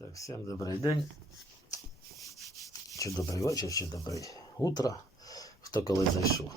Так, всім добрий день. Чи добрий вечір, чи добрий утро. Хто коли зайшов.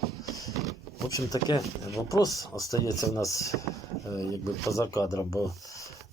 В общем, таке вопрос остається у нас е, якби поза кадром, бо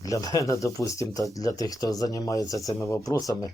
для мене, допустим, та для тих, хто займається цими вопросами,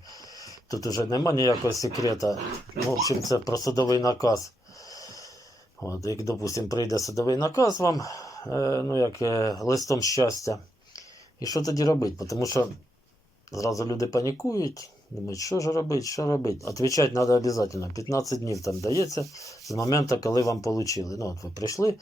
тут уже нема ніякого секрета. Ну, в общем, це про судовий наказ. От, як, допустим, прийде судовий наказ вам, е, ну як е, листом щастя. І що тоді робити? Тому що Зразу люди панікують, думають, що ж робити, що робити. Отвічати треба обов'язково. 15 днів там дається з моменту, коли вам отримали. Ну, от ви прийшли,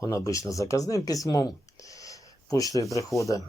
воно обично заказним письмом, почтою приходить.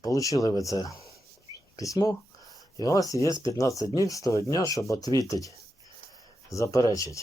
Получили ви це письмо, і у вас є 15 днів з того дня, щоб відповідати, заперечити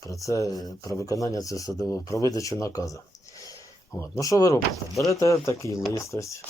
про це, про виконання цього судового, про видачу наказу. От. Ну що ви робите? Берете такий лист, ось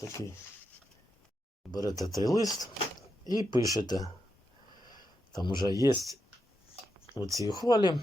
такий. Берете той лист і пишете. Там вже є у цій ухвалі.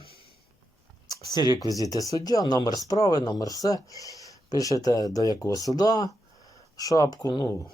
Всі реквізити суддя, номер справи, номер все. Пишете до якого суда шапку. Ну,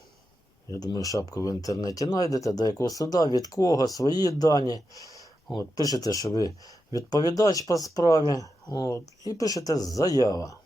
я думаю, шапку в інтернеті знайдете, до якого суда, від кого, свої дані. От, Пишете, що ви відповідач по справі. От, і пишете заява.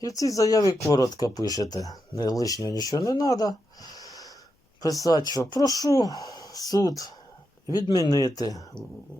І в цій заяві коротко пишете. Не лишнього нічого не треба писати, що прошу суд відмінити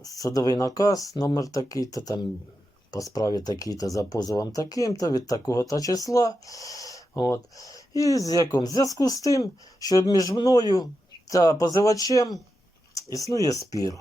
судовий наказ, номер такий-то, там по справі такий-то, за позовом таким-то, від такого-то числа. От. І з яким? В зв'язку з тим, що між мною та позивачем існує спір.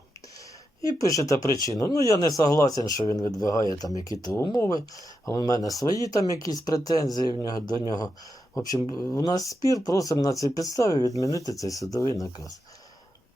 І пишете причину. Ну, я не согласен, що він видвигає там які-то умови, а в мене свої там якісь претензії в нього, до нього. В общем, у нас спір, просимо на цій підставі відмінити цей судовий наказ.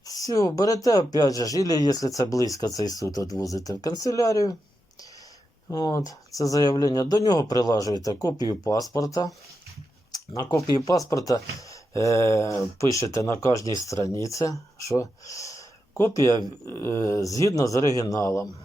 Все, берете опять же, або якщо це близько цей суд, відвозите в канцелярію. От, це заявлення. До нього прилажуєте копію паспорта. На копії паспорта е, пишете на кожній страниці, що копія е, згідно з оригіналом.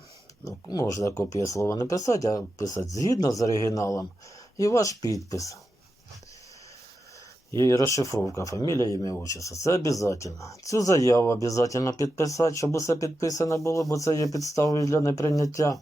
Ну, можна копія слова не писати, а писати згідно з оригіналом. І ваш підпис. І розшифровка, фамілія, ім'я, отчество. Це обов'язково. Цю заяву обов'язково підписати, щоб усе підписано було, бо це є підставою для неприйняття.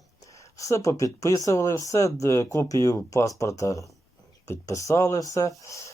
Все попідписували, все, копію паспорта підписали, все.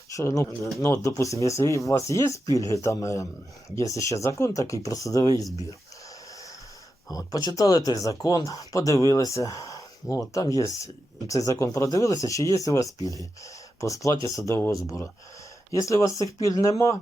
Що, ну, ну, допустим, якщо у вас є пільги, там е, є ще закон такий про судовий збір. От, почитали той закон, подивилися. От, там є цей закон продивилися, чи є у вас пільги по сплаті судового збору. Якщо у вас цих пільг нема,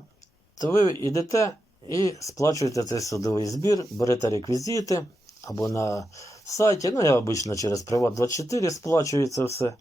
то ви йдете і сплачуєте цей судовий збір, берете реквізити або на сайті. Ну, я обично через Приват24 сплачую це все.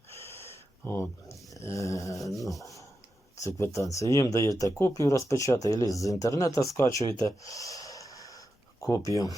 От, е, ну, цю квитанцію. Їм даєте копію розпечати, або з інтернету скачуєте копію.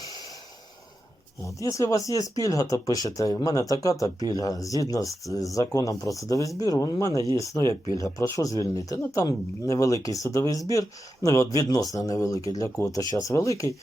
От. Якщо у вас є пільга, то пишете, в мене така-то пільга. Згідно з з законом про судовий збір, у мене є існує пільга. Прошу звільнити. Ну там невеликий судовий збір, ну от відносно невеликий, для кого-то зараз великий.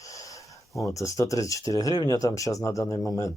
О, це 134 гривні там зараз на даний момент.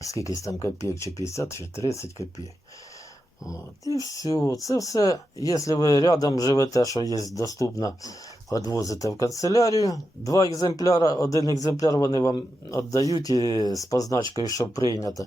Скількись там копійок, чи 50, чи 30 копійок. От, і все. Це все, якщо ви рядом живете, що є доступно, відвозите в канцелярію. Два екземпляри, один екземпляр вони вам віддають і з позначкою, що прийнято.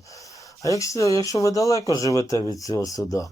А якщо, якщо ви далеко живете від цього суда,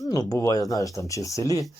ну, буває, знаєш, там чи в селі,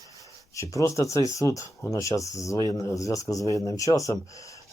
чи просто цей суд, воно зараз в зв'язку з воєнним часом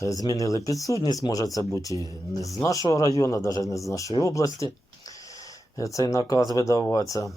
е, змінили підсудність, може це бути і не з нашого району, навіть не з нашої області е, цей наказ видаватися.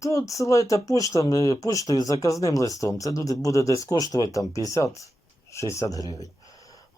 То відсилайте почтом, е, почтою заказним листом. Це буде, десь коштувати там 50-60 гривень.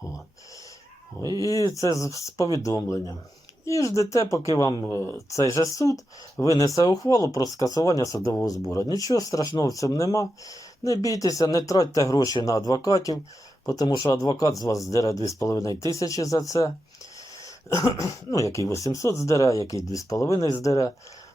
От. І це з, з повідомленням. І ждете, поки вам е, цей же суд винесе ухвалу про скасування судового збору. Нічого страшного в цьому нема. Не бійтеся, не тратьте гроші на адвокатів, тому що адвокат з вас здере 2,5 тисячі за це. ну, який 800 здере, який 2,5 здере.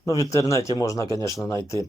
Ну, в інтернеті можна, звісно, знайти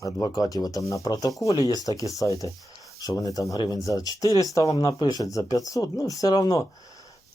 адвокатів там на протоколі, є такі сайти, що вони там гривень за 400 вам напишуть, за 500. Ну, все одно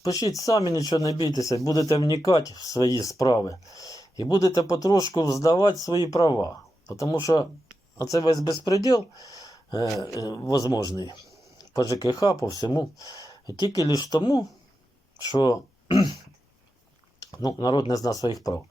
пишіть самі, нічого не бійтеся, будете вникати в свої справи. І будете потрошку здавати свої права. Тому що оце весь безпреділ е, е, по ЖКХ, по всьому. Тільки лиш тому, що ну, народ не знає своїх прав.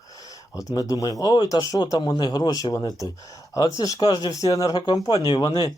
От ми думаємо, ой, та що там вони гроші, вони тут. А ці ж кожні всі енергокомпанії, вони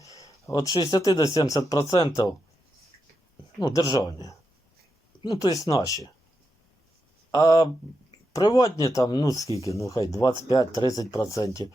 від 60 до 70% ну, державні. Ну, тобто наші. А приватні там, ну скільки, ну хай 25-30%.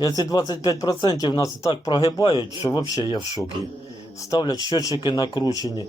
І ці 25% нас так прогибають, що взагалі я в шокі. Ставлять щочики накручені.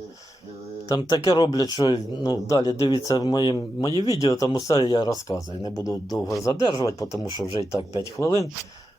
Там таке роблять, що ну, далі дивіться в моїм, мої відео, там усе я розказую. Не буду довго задержувати, тому що вже і так 5 хвилин.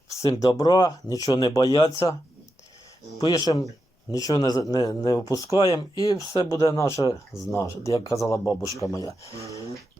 Всім добра, нічого не бояться. Пишемо, нічого не, не, не опускаємо, і все буде наше, з як казала бабушка моя.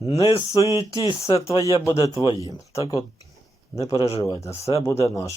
Не суетись, все твоє буде твоїм. Так от, не переживайте, все буде наше.